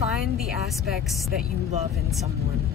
find the aspects that you love in someone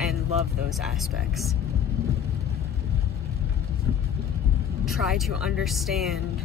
and love those aspects. Try to understand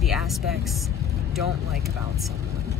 the aspects you don't like about someone.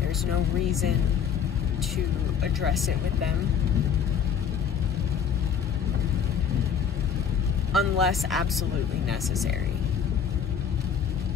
There's no reason to address it with them unless absolutely necessary.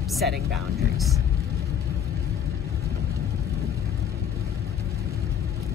Setting boundaries.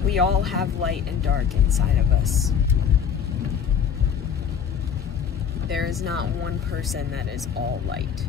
We all have light and dark inside of us. There is not one person that is all light.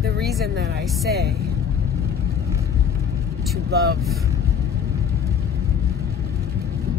The reason that I say to love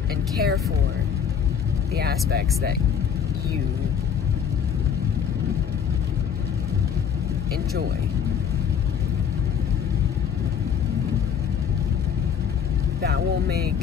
and care for the aspects that you enjoy. That will make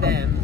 them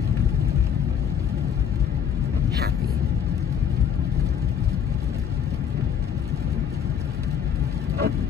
happy. Oh.